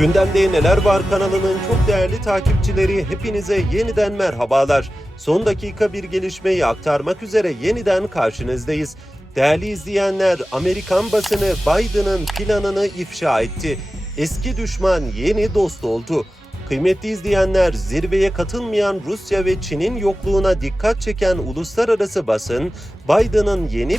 Gündemde Neler Var kanalının çok değerli takipçileri hepinize yeniden merhabalar. Son dakika bir gelişmeyi aktarmak üzere yeniden karşınızdayız. Değerli izleyenler, Amerikan basını Biden'ın planını ifşa etti. Eski düşman yeni dost oldu. Kıymetli izleyenler, zirveye katılmayan Rusya ve Çin'in yokluğuna dikkat çeken uluslararası basın, Biden'ın yeni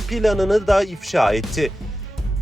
planını da ifşa etti.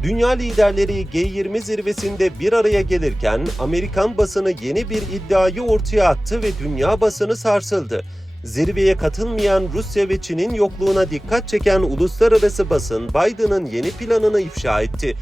Dünya liderleri G20 zirvesinde bir araya gelirken Amerikan basını yeni bir iddiayı ortaya attı ve dünya basını sarsıldı. Zirveye katılmayan Rusya ve Çin'in yokluğuna dikkat çeken uluslararası basın Biden'ın yeni planını ifşa etti.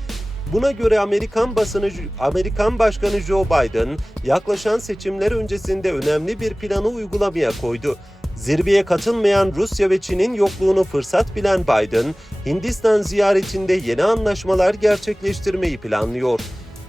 Buna göre Amerikan basını Amerikan Başkanı Joe Biden yaklaşan seçimler öncesinde önemli bir planı uygulamaya koydu. Zirveye katılmayan Rusya ve Çin'in yokluğunu fırsat bilen Biden, Hindistan ziyaretinde yeni anlaşmalar gerçekleştirmeyi planlıyor.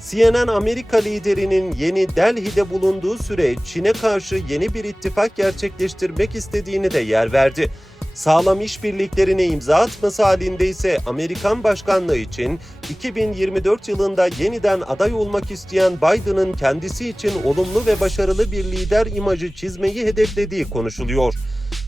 CNN Amerika liderinin yeni Delhi'de bulunduğu süre Çin'e karşı yeni bir ittifak gerçekleştirmek istediğini de yer verdi. Sağlam işbirliklerine imza atması halinde ise Amerikan başkanlığı için 2024 yılında yeniden aday olmak isteyen Biden'ın kendisi için olumlu ve başarılı bir lider imajı çizmeyi hedeflediği konuşuluyor.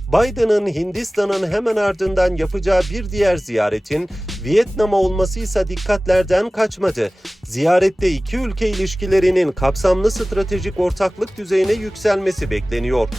Biden'ın Hindistan'ın hemen ardından yapacağı bir diğer ziyaretin Vietnam'a olması ise dikkatlerden kaçmadı. Ziyarette iki ülke ilişkilerinin kapsamlı stratejik ortaklık düzeyine yükselmesi bekleniyor.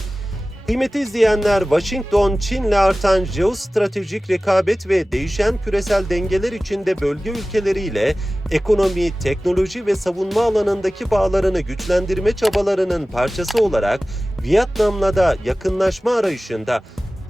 Kıymetli izleyenler, Washington, Çin'le artan jeostratejik rekabet ve değişen küresel dengeler içinde bölge ülkeleriyle ekonomi, teknoloji ve savunma alanındaki bağlarını güçlendirme çabalarının parçası olarak Vietnam'la da yakınlaşma arayışında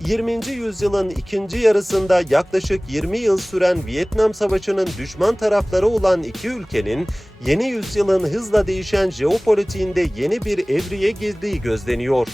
20. yüzyılın ikinci yarısında yaklaşık 20 yıl süren Vietnam Savaşı'nın düşman tarafları olan iki ülkenin yeni yüzyılın hızla değişen jeopolitiğinde yeni bir evreye girdiği gözleniyor.